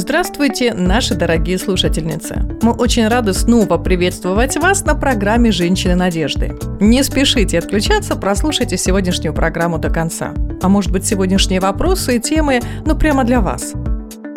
Здравствуйте, наши дорогие слушательницы! Мы очень рады снова приветствовать вас на программе «Женщины надежды». Не спешите отключаться, прослушайте сегодняшнюю программу до конца. А может быть, сегодняшние вопросы и темы, ну, прямо для вас.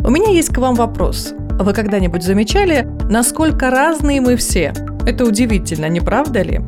У меня есть к вам вопрос. Вы когда-нибудь замечали, насколько разные мы все? Это удивительно, не правда ли?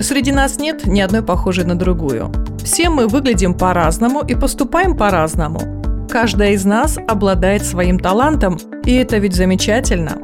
Среди нас нет ни одной похожей на другую. Все мы выглядим по-разному и поступаем по-разному – Каждая из нас обладает своим талантом, и это ведь замечательно.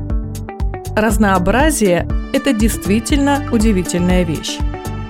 Разнообразие – это действительно удивительная вещь.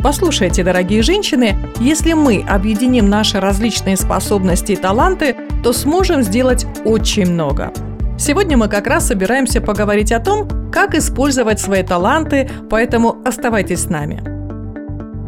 Послушайте, дорогие женщины, если мы объединим наши различные способности и таланты, то сможем сделать очень много. Сегодня мы как раз собираемся поговорить о том, как использовать свои таланты, поэтому оставайтесь с нами.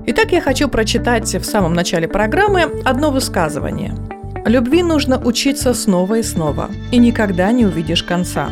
Итак, я хочу прочитать в самом начале программы одно высказывание – Любви нужно учиться снова и снова, и никогда не увидишь конца.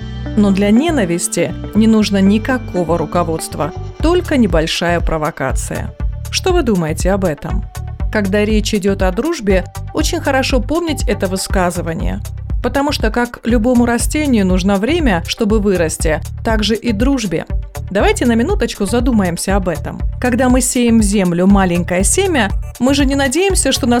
Но для ненависти не нужно никакого руководства, только небольшая провокация. Что вы думаете об этом? Когда речь идет о дружбе, очень хорошо помнить это высказывание. Потому что как любому растению нужно время, чтобы вырасти, так же и дружбе. Давайте на минуточку задумаемся об этом. Когда мы сеем в землю маленькое семя, мы же не надеемся, что на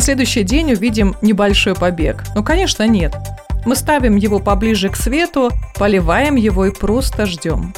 следующий день увидим небольшой побег. Ну, конечно, нет. Мы ставим его поближе к свету, поливаем его и просто ждем.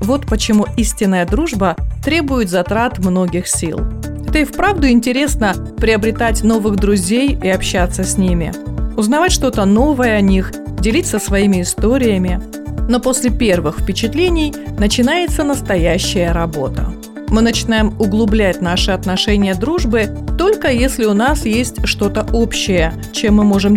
Вот почему истинная дружба требует затрат многих сил. Это и вправду интересно приобретать новых друзей и общаться с ними. Узнавать что-то новое о них, делиться своими историями – но после первых впечатлений начинается настоящая работа. Мы начинаем углублять наши отношения дружбы только если у нас есть что-то общее, чем мы можем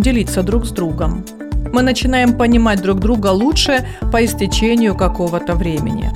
делиться друг с другом. Мы начинаем понимать друг друга лучше по истечению какого-то времени.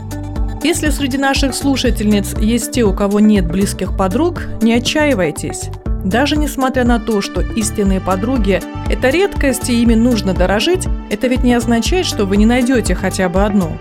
Если среди наших слушательниц есть те, у кого нет близких подруг, не отчаивайтесь. Даже несмотря на то, что истинные подруги – это редкость и ими нужно дорожить, это ведь не означает, что вы не найдете хотя бы одну.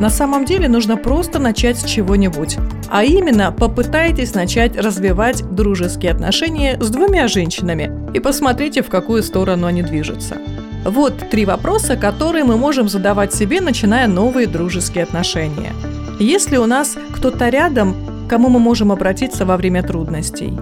На самом деле нужно просто начать с чего-нибудь. А именно, попытайтесь начать развивать дружеские отношения с двумя женщинами и посмотрите, в какую сторону они движутся. Вот три вопроса, которые мы можем задавать себе, начиная новые дружеские отношения. Есть ли у нас кто-то рядом, к кому мы можем обратиться во время трудностей?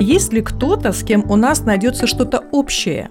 Есть ли кто-то, с кем у нас найдется что-то общее?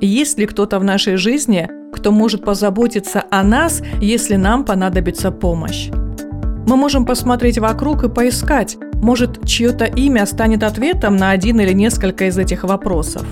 Есть ли кто-то в нашей жизни, кто может позаботиться о нас, если нам понадобится помощь? Мы можем посмотреть вокруг и поискать, может, чье-то имя станет ответом на один или несколько из этих вопросов.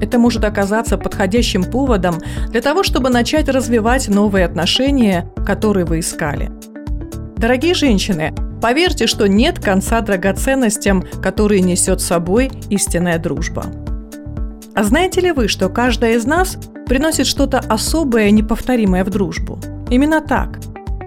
Это может оказаться подходящим поводом для того, чтобы начать развивать новые отношения, которые вы искали. Дорогие женщины, Поверьте, что нет конца драгоценностям, которые несет с собой истинная дружба. А знаете ли вы, что каждая из нас приносит что-то особое, неповторимое в дружбу? Именно так.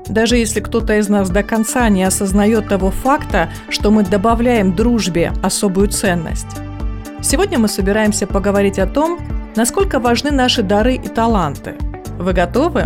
Даже если кто-то из нас до конца не осознает того факта, что мы добавляем дружбе особую ценность. Сегодня мы собираемся поговорить о том, насколько важны наши дары и таланты. Вы готовы?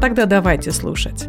Тогда давайте слушать.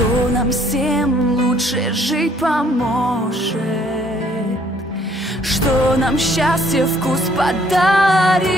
Что нам всем лучше жить поможет Что нам счастье вкус подарит.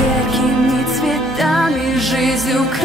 Яркими цветами жизнь украсит.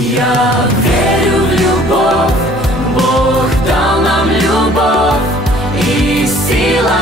Я верю в любовь Бог дал нам любовь сила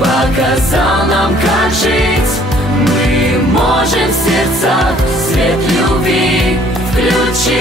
показал нам, как жить. Мы можем в сердцах свет любви включить.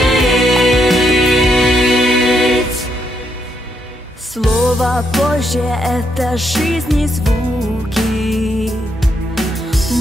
Слово Божье — это жизнь и звуки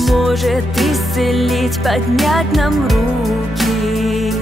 Может исцелить, поднять нам руки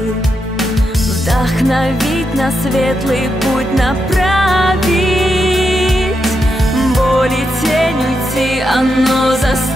Вдохновить на светлый путь направить Боли тень уйти, оно заставит.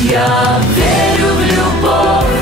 Я верю в любовь,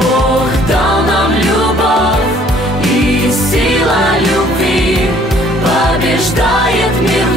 Бог дал нам любовь И сила любви побеждает мир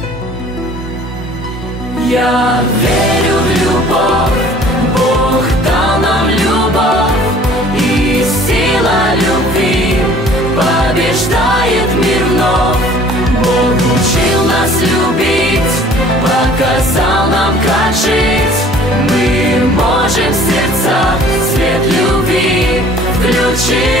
включить.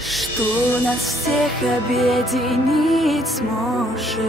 Что нас всех объединить сможет?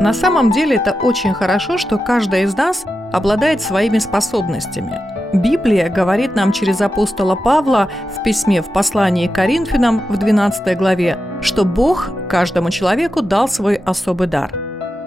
На самом деле это очень хорошо, что каждая из нас обладает своими способностями. Библия говорит нам через апостола Павла в письме в послании к Коринфянам в 12 главе, что Бог каждому человеку дал свой особый дар.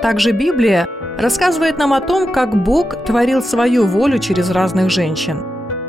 Также Библия рассказывает нам о том, как Бог творил свою волю через разных женщин.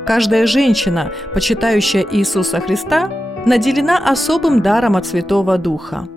Каждая женщина, почитающая Иисуса Христа, наделена особым даром от Святого Духа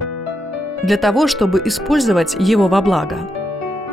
для того, чтобы использовать его во благо.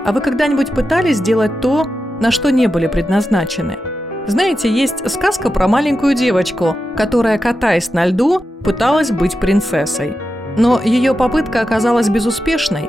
А вы когда-нибудь пытались сделать то, на что не были предназначены? Знаете, есть сказка про маленькую девочку, которая, катаясь на льду, пыталась быть принцессой. Но ее попытка оказалась безуспешной.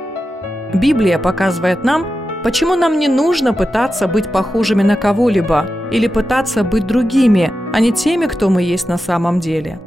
Библия показывает нам, почему нам не нужно пытаться быть похожими на кого-либо или пытаться быть другими, а не теми, кто мы есть на самом деле.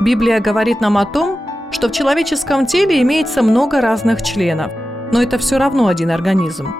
Библия говорит нам о том, что в человеческом теле имеется много разных членов, но это все равно один организм.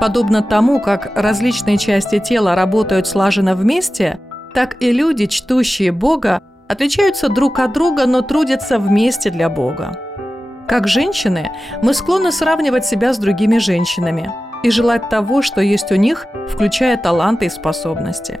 Подобно тому, как различные части тела работают слаженно вместе, так и люди, чтущие Бога, отличаются друг от друга, но трудятся вместе для Бога. Как женщины, мы склонны сравнивать себя с другими женщинами и желать того, что есть у них, включая таланты и способности.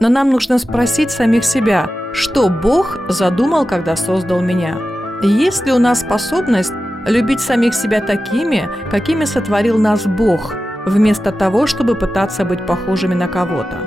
Но нам нужно спросить самих себя, что Бог задумал, когда создал меня – есть ли у нас способность любить самих себя такими, какими сотворил нас Бог, вместо того, чтобы пытаться быть похожими на кого-то?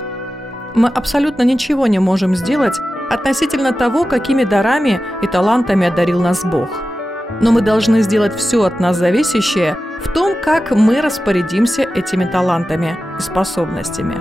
Мы абсолютно ничего не можем сделать относительно того, какими дарами и талантами одарил нас Бог. Но мы должны сделать все от нас зависящее в том, как мы распорядимся этими талантами и способностями.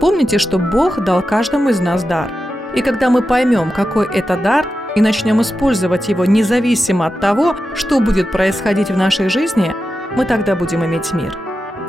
Помните, что Бог дал каждому из нас дар. И когда мы поймем, какой это дар – и начнем использовать его независимо от того, что будет происходить в нашей жизни, мы тогда будем иметь мир.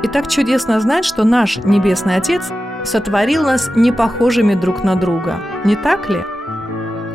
И так чудесно знать, что наш Небесный Отец сотворил нас не похожими друг на друга, не так ли?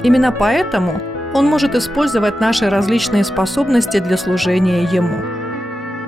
Именно поэтому Он может использовать наши различные способности для служения Ему.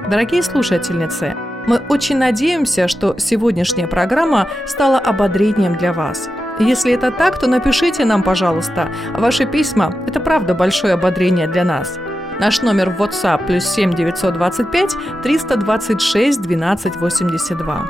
Дорогие слушательницы, мы очень надеемся, что сегодняшняя программа стала ободрением для вас – если это так, то напишите нам, пожалуйста. Ваши письма – это правда большое ободрение для нас. Наш номер в WhatsApp плюс 7 925 326 12 82.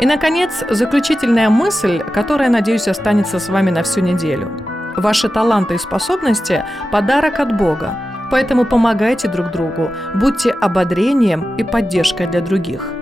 И, наконец, заключительная мысль, которая, надеюсь, останется с вами на всю неделю. Ваши таланты и способности – подарок от Бога, поэтому помогайте друг другу, будьте ободрением и поддержкой для других.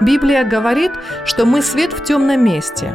Библия говорит, что мы свет в темном месте.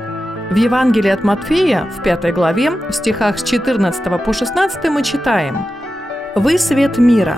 В Евангелии от Матфея, в 5 главе, в стихах с 14 по 16 мы читаем «Вы свет мира.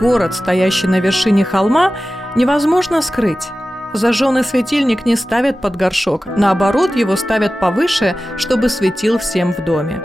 Город, стоящий на вершине холма, невозможно скрыть. Зажженный светильник не ставят под горшок, наоборот, его ставят повыше, чтобы светил всем в доме.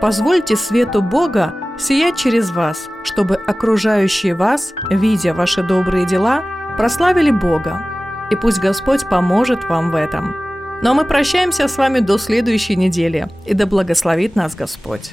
Позвольте свету Бога сиять через вас, чтобы окружающие вас, видя ваши добрые дела, прославили Бога. И пусть Господь поможет вам в этом. Ну а мы прощаемся с вами до следующей недели, и да благословит нас Господь.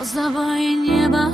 Розовое небо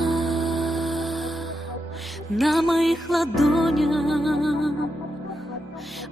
на моих ладонях.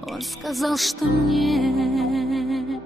Он сказал, что нет,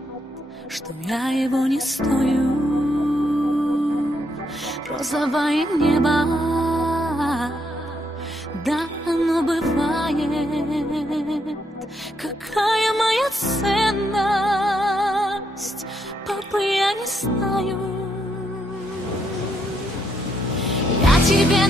что я его не стою. Розовое небо, да, оно бывает. Какая моя ценность,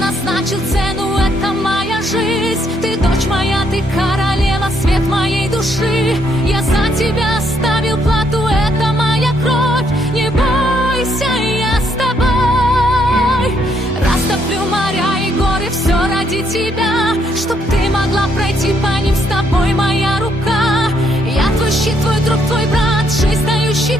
назначил цену, это моя жизнь. Ты дочь моя, ты королева, свет моей души. Я за тебя оставил плату, это моя кровь. Не бойся, я с тобой. Растоплю моря и горы, все ради тебя. Чтоб ты могла пройти по ним с тобой, моя рука. Я твой щит, твой друг, твой брат, жизнь дающий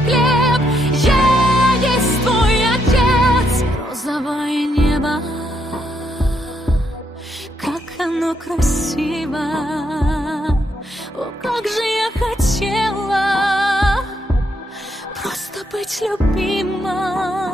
хлеб. Я есть твой отец. Розовое небо красиво. О, как же я хотела просто быть любимой.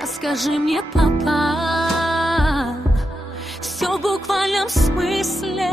Расскажи мне, папа, все в буквальном смысле.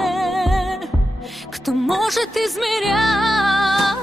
Кто может измерять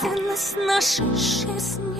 ценность нашей жизни?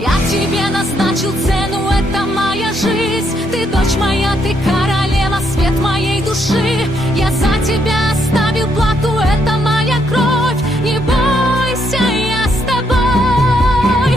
Я тебе назначил цену, это моя жизнь. Ты дочь моя, ты королева, свет моей души. Я за тебя оставил плату, это моя кровь. Не бойся, я с тобой.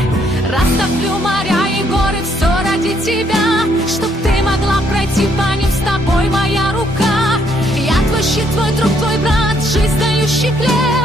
Растоплю моря и горы, все ради тебя. Чтоб ты могла пройти по ним с тобой, моя рука. Я твой щит, твой друг, твой брат, жизнь дающий хлеб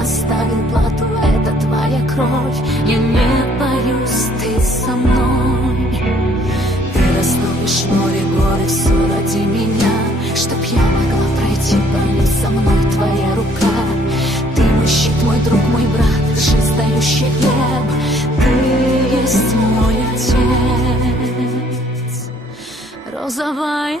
розовое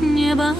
небо.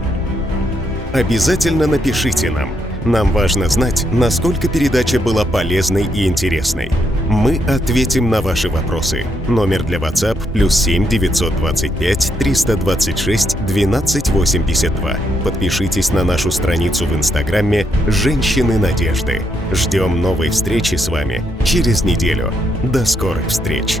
Обязательно напишите нам. Нам важно знать, насколько передача была полезной и интересной. Мы ответим на ваши вопросы. Номер для WhatsApp плюс 7 925 326 1282. Подпишитесь на нашу страницу в Инстаграме «Женщины надежды». Ждем новой встречи с вами через неделю. До скорых встреч!